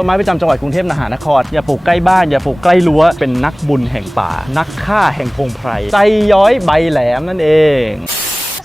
ต้นไม้ประจำจังหวัดกรุงเทพมหานคร อย่าปลูกใกล้บ้าน อย่าปลูกใกล้รั้ว เป็นนักบุญแห่งป่า นักฆ่าแห่งพงไพร ใจย้อยใบแหลมนั่นเอง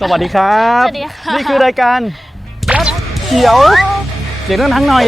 สวัสดีครับ สวัสดีค่ะ นี่คือรายการยักษ์เขียว เสียงดังๆหน่อย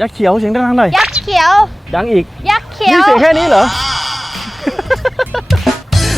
ยักษ์เขียวเสียงดังๆหน่อย ยักษ์เขียว ดังอีก ยักษ์เขียนี่ว เสียงแค่นี้เหรอ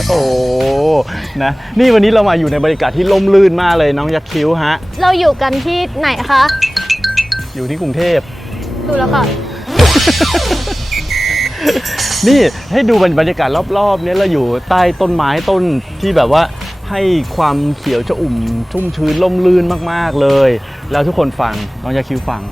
โอ้ นะ นี่วันนี้เรามาอยู่ในบรรยากาศที่ล่มลื่นมากเลยน้องยักษ์คิ้วฮะ เราอยู่กันที่ไหนคะ อยู่ที่กรุงเทพ ดูแล้วค่ะ นี่ให้ดูบรรยากาศรอบๆเนี้ยเราอยู่ใต้ต้นไม้ต้นที่แบบว่าให้ความเขียวชอุ่มชุ่มชื้นล่มลื่นมากๆเลย แล้วทุกคนฟังน้องยักษ์คิ้วฟัง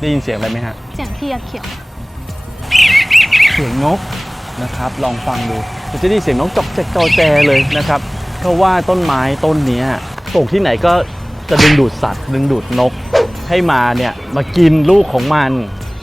ได้ยินเสียงอะไรไหมฮะ เสียงที่ยักษ์เขียว เสียงนกนะครับ ลองฟังดูจะได้เสียงนกจอกแจกจอแจเลยนะครับเพราะว่าต้นไม้ต้นนี้ยปลูกที่ไหนก็จะดึงดูดสัตว์ ดึงดูดนก ให้มาเนี่ยมากินลูกของมัน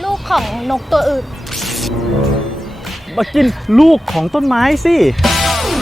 ลูกของนกตัวอื่นมากินลูกของต้นไม้สิ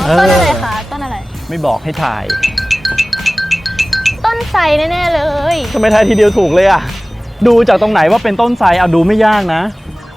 เออต้นอะไรคะต้นอะไร ไม่บอกให้ถ่าย ต้นไทรแน่ๆเลยทำไมทายทีเดียวถูกเลยอะ ดูจากตรงไหนว่าเป็นต้นไทรเอาดูไม่ยากนะ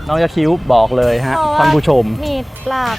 น้องยาคิ้วบอกเลยฮะเพราะว่าท่านผู้ชม มีราก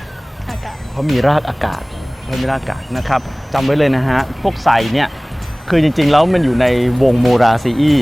อากาศ เพราะมีรากอากาศเพราะมีรากอากาศนะครับจำไว้เลยนะฮะ พวกไซเนี่ย คือจริงๆแล้วมันอยู่ในวงโมราซีอี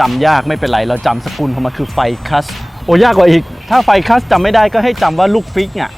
จำยากไม่เป็นไร เราจำสกุลของมันคือไฟคัส โอ้ยากกว่าอีก ถ้าไฟคัสจำไม่ได้ก็ให้จำว่าลูกฟิกอะ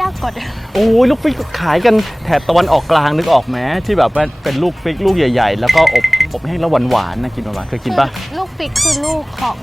ยากกว่าโอ้ยลูกฟิกขายกันแถบตะวันออกกลางนึกออกไหมที่แบบว่าเป็นลูกฟิกลูกใหญ่ ๆ แล้วก็อบอบแห้งแล้วหวานๆนะกินหวานๆเคยกินปะคือลูกฟิกคือลูกของ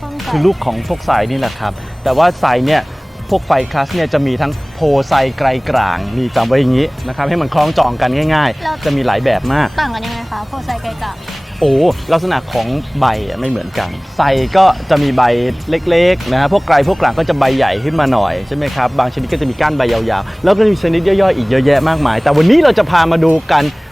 ต้นไทรคือลูกของพวกไซนี่แหละครับ แต่ว่าไซเนี่ยพวกไฟคัสเนี่ยจะมีทั้งโพไซไกลกลางนี่จำไว้อย่างนี้นะครับให้มันคล้องจองกันง่าย ๆ จะมีหลายแบบมากต่างกันยังไงคะโพไซไกลกะ โอ้ลักษณะของใบไม่เหมือนกันไซก็จะมีใบเล็กๆนะฮะพวกไกลพวกกลางก็จะใบใหญ่ขึ้นมาหน่อยใช่ไหมครับบางชนิดก็จะมีก้านใบยาวๆ แล้วก็มีชนิดย่อยๆอีกเยอะแยะมากมาย แต่วันนี้เราจะพามาดูกัน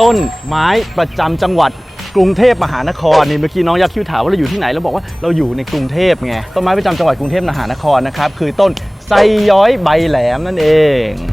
ต้นไม้ประจำจังหวัดกรุงเทพมหานครนี่เมื่อกี้น้องยักษ์คิ้วถามว่าเราอยู่ที่ไหนเราบอกว่าเราอยู่ในกรุงเทพไงต้นไม้ประจำจังหวัดกรุงเทพมหานครนะครับคือต้นไซย้อยใบแหลมนั่นเอง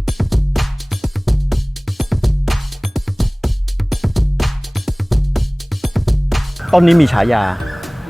ต้นนี้มีฉายา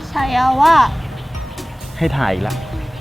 ใช่อะว่าให้ถ่ายอีกละ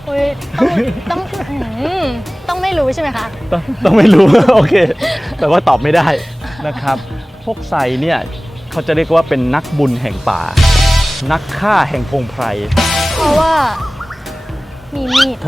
อุ้ยต้องต้องอืมต้องไม่รู้ใช่ไหมคะ ต้องต้องไม่รู้ โอเค แต่ว่าตอบไม่ได้นะครับ พวกไซเนี่ยเขาจะเรียกว่าเป็นนักบุญแห่งป่า นักฆ่าแห่งพงไพรเพราะว่า มีมีด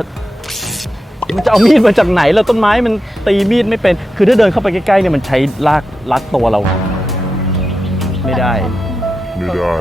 มันจะเอามีดมาจากไหนแล้วต้นไม้มันตีมีดไม่เป็น คือถ้าเดินเข้าไปใกล้ๆเนี่ยมันใช้ลากลัดตัวเรา ไม่ได้ ไม่ได้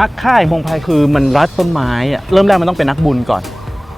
นักฆ่าแห่งพงไพรคือมันรัดต้นไม้อะเริ่มแรกมันต้องเป็นนักบุญก่อน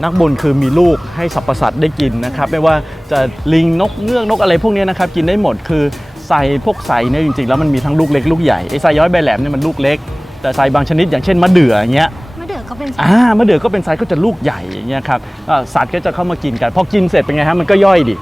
นักบุญคือมีลูกให้สรรพสัตว์ได้กินนะครับ ไม่ว่าจะลิงนกเงือกนกอะไรพวกเนี้ยนะครับ กินได้หมดคือไซพวกไซเนี่ยจริงๆ แล้วมันมีทั้งลูกเล็กลูกใหญ่ไอ้ไซย้อยใบแหลมเนี่ยมันลูกเล็ก แต่ไซบางชนิดอย่างเช่นมะเดื่ออย่างเงี้ยมะเดื่อก็เป็นสัตว์อ่ามะเดื่อก็เป็นไซส์ก็จะลูกใหญ่อย่างเงี้ยครับอ่าสัตว์ก็จะเข้ามากินกันพอกินเสร็จเป็นไงฮะมันก็ย่อยดิ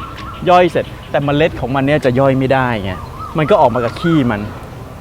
ย่อยเสร็จ แต่เมล็ดของมันเนี่ยจะย่อยไม่ได้ไงมันก็ออกมากับขี้มัน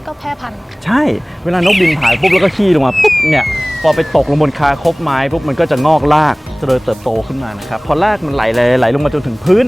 ก็แพร่พันธุ์ใช่เวลานกบินผ่านปุ๊บแล้วก็ขี้ลงมาปุ๊บเนี่ยพอไปตกลงบนคาคบไม้ปุ๊บมันก็จะงอกรากเจริญเติบโตขึ้นมานะครับพอรากมันไหลไหลไหลลงมาจนถึงพื้น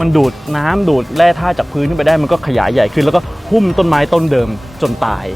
มันดูดน้ำดูดแร่ธาตุจากพื้นขึ้นไปได้มันก็ขยายใหญ่ขึ้น แล้วก็หุ้มต้นไม้ต้นเดิมจนตาย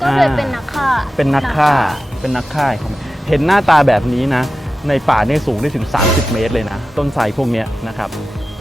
ก็เลยอ่าเป็นนักฆ่าเป็นนักฆ่าเป็นนักฆ่าของมันเห็นหน้าตาแบบนี้นะ ในป่าเนี่ยสูงได้ถึง 30 เมตรเลยนะ ต้นไทรพวกเนี้ยนะครับ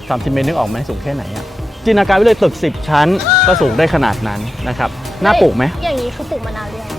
30 เมตรนึกออกไหมสูงแค่ไหนอะจินตนาการไว้เลยตึก 10 ชั้นก็สูงได้ขนาดนั้นนะครับน่าปลูกไหมอย่างนี้คือปลูกมานานหรือยัง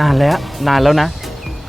นานแล้วนานแล้วนะ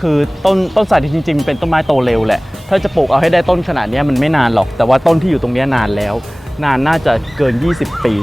คือต้นต้นไทรจริงๆเป็นต้นไม้โตเร็วแหละ ถ้าจะปลูกเอาให้ได้ต้นขนาดเนี้ยมันไม่นานหรอก แต่ว่าต้นที่อยู่ตรงเนี้ยนานแล้ว นานน่าจะเกิน 20 ปี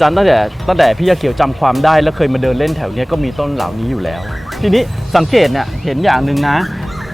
จำตั้งแต่ตั้งแต่พี่ยาเขียวจำความได้แล้วเคยมาเดินเล่นแถวเนี้ยก็มีต้นเหล่านี้อยู่แล้ว ทีนี้สังเกตเนี่ยเห็นอย่างหนึ่งนะ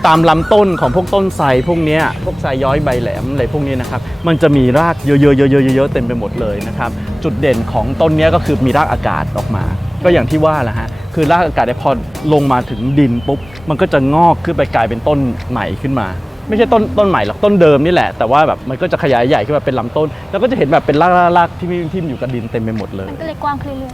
ตามลำต้นของพวกต้นไทรพวกเนี้ยพวกไทรย้อยใบแหลมอะไรพวกนี้นะครับมันจะมีรากเยอะๆๆๆเยอะๆเต็มไปหมดเลยนะครับจุดเด่นของต้นเนี้ยก็คือมีรากอากาศออกมา ก็อย่างที่ว่าแหละฮะคือรากอากาศเนี่ยพอลงมาถึงดินปุ๊บมันก็จะงอกขึ้นไปกลายเป็นต้นใหม่ขึ้นมาไม่ใช่ต้นต้นใหม่หรอกต้นเดิมนี่แหละ แต่ว่าแบบมันก็จะขยายใหญ่ขึ้นมาเป็นลำต้น แล้วก็จะเห็นแบบเป็นรากๆๆที่ที่อยู่กับดินเต็มไปหมดเลยมันก็เลยกว้างขึ้นเรื่อย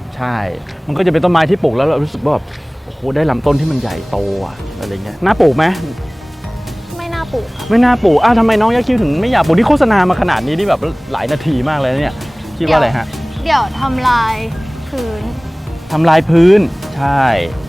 ใช่ มันก็จะเป็นต้นไม้ที่ปลูกแล้วเรารู้สึกว่าแบบโอ้โหได้ลำต้นที่มันใหญ่โตอะอะไรเงี้ยน่าปลูกไหมๆไม่น่าปลูกค่ะไม่น่าปลูกอ้าวทำไมน้องยักษ์คิวถึงไม่อยากปลูกที่โฆษณามาขนาดนี้นี่แบบหลายนาทีมากเลยนะเนี่ยคิดว่าอะไรฮะเดี๋ยวทำลายพื้นทำลายพื้นใช่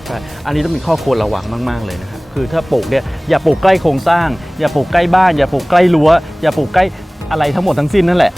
ใช่อันนี้ต้องมีข้อควรระวังมาก ๆ เลยนะครับคือถ้าปลูกเนี่ยอย่าปลูกใกล้โครงสร้าง อย่าปลูกใกล้บ้าน อย่าปลูกใกล้รั้วอย่าปลูกใกล้อะไรทั้งหมดทั้งสิ้นนั่นแหละ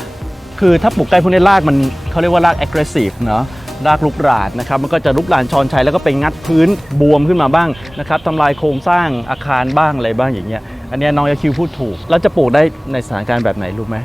คือถ้าปลูกใกล้พวกนี้รากมันเขาเรียกว่าราก aggressive เนาะ รากลุกรานนะครับมันก็จะลุกรานชอนชัยแล้วก็ไปงัดพื้นบวมขึ้นมาบ้างนะครับทำลายโครงสร้างอาคารบ้างอะไรบ้างอย่างเงี้ยอันเนี้ยน้องยาคิวพูดถูก แล้วจะปลูกได้ในสถานการณ์แบบไหนรู้ไหม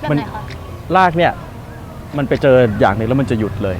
แบบมันไหนคะ รากเนี่ยมันไปเจออย่างหนึ่งแล้วมันจะหยุดเลย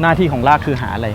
หน้าที่ของรากคือหาอะไร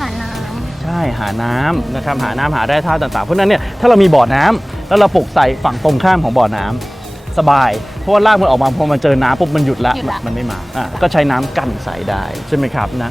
หาน้ำใช่หาน้ำนะครับหาน้ำหาแร่ธาตุต่างๆ เพราะฉะนั้นเนี่ยถ้าเรามีบ่อน้ำแล้วเราปลูกใส่ฝั่งตรงข้ามของบ่อน้ำ สบาย เพราะว่ารากมันออกมาพอมันเจอน้ำปุ๊บมันหยุดละหยุดละ มันไม่มาอะก็ใช้น้ำกั้นใส่ได้ใช่ไหมครับนะ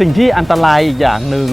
สิ่งที่อันตรายอีกอย่างหนึ่ง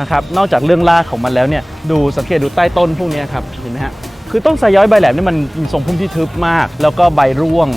นะครับนอกจากเรื่องรากของมันแล้วเนี่ยดูสังเกตดูใต้ต้นพวกเนี้ยครับเห็นไหมฮะคือต้นไทรย้อยใบแหลมเนี่ยมันมีทรงพุ่มที่ทึบมาก แล้วก็ใบร่วง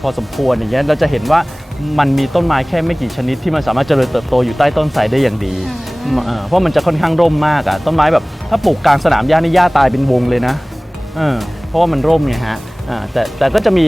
พอสมควรอย่างเงี้ยเราจะเห็นว่ามันมีต้นไม้แค่ไม่กี่ชนิดที่มันสามารถเจริญเติบโตอยู่ใต้ต้นไทรได้อย่างดีเอ่อเพราะมันจะค่อนข้างร่มมากอะต้นไม้แบบถ้าปลูกกลางสนามหญ้านี่หญ้าตายเป็นวงเลยนะเออเพราะว่ามันร่มไงฮะอ่า แต่แต่ก็จะมี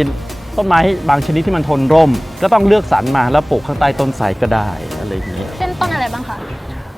ต้นไม้บางชนิดที่มันทนร่ม ก็ต้องเลือกสรรมาแล้วปลูกข้างใต้ต้นไทรก็ได้อะไรอย่างนี้เช่นต้นอะไรบ้างคะ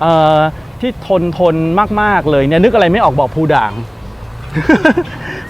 เอ่อที่ทนทนมากๆเลยเนี่ยนึกอะไรไม่ออกบอกภูด่าง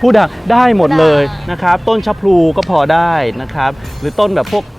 ภูด่างได้หมดเลยนะครับ ต้นชะพลูก็พอได้นะครับ หรือต้นแบบพวกท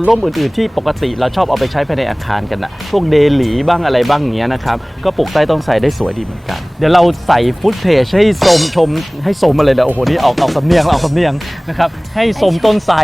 นร่มอื่นๆ ที่ปกติเราชอบเอาไปใช้ภายในอาคารกันนะพวกเดลีบ้างอะไรบ้างเนี้ยนะครับ ก็ปลูกใต้ต้นไทรได้สวยดีเหมือนกัน เดี๋ยวเราใส่ฟุตเทจให้ชมชมให้ชมมาเลยนะโอ้โหนี่ออกออกสำเนียงแล้วออกสำเนียงนะครับให้ชมต้นไทร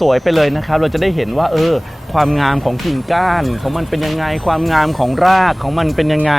สวยๆไปเลยนะครับ เราจะได้เห็นว่าเออความงามของกิ่งก้านของมันเป็นยังไง ความงามของรากของมันเป็นยังไง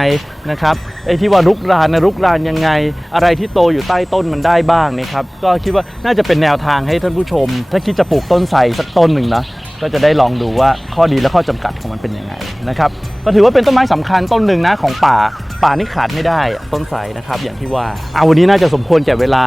นะครับไอ้ที่ว่ารุกรานนะรุกรานยังไง อะไรที่โตอยู่ใต้ต้นมันได้บ้างนะครับก็คิดว่าน่าจะเป็นแนวทางให้ท่านผู้ชม ถ้าคิดจะปลูกต้นไทรสักต้นหนึ่งนะ ก็จะได้ลองดูว่าข้อดีและข้อจำกัดของมันเป็นยังไงนะครับก็ถือว่าเป็นต้นไม้สำคัญต้นหนึ่งนะของป่าป่านี่ขาดไม่ได้อะต้นไทรนะครับ อย่างที่ว่าเอาวันนี้น่าจะสมควรแก่เวลา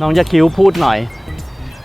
น้องยาคิ้วพูดหน่อย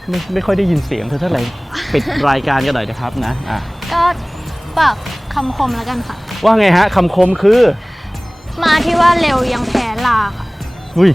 ไม่ไม่ค่อยได้ยินเสียงเธอเท่าไหร่ปิดรายการกันหน่อยนะครับนะอะก็ฝากคำคมแล้วกันค่ะ ว่าไงฮะคำคมคือ มาที่ว่าเร็วยังแพ้ลาค่ะอุ้ย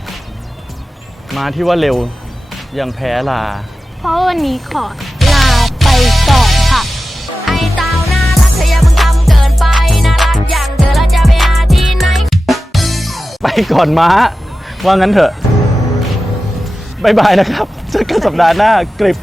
มาที่ว่าเร็วยังแพ้ลา เพราะวันนี้ขอ ก่อนม้า ว่างั้นเถอะบายบายนะครับเจอกันสัปดาห์หน้ากริบ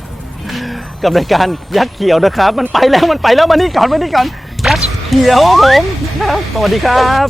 กับรายการยักษ์เขียวนะครับ มันไปแล้วมันไปแล้วมานี่ก่อนมานี่ก่อน ยักษ์เขียวผมครับสวัสดีครับ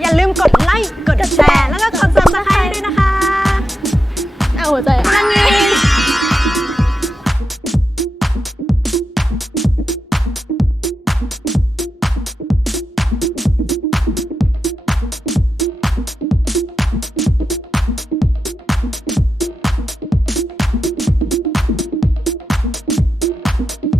อย่าลืมกดไลค์ กดแชร์ แล้วก็กด subscribe ด้วยนะคะ เอาหัวใจนั่นไง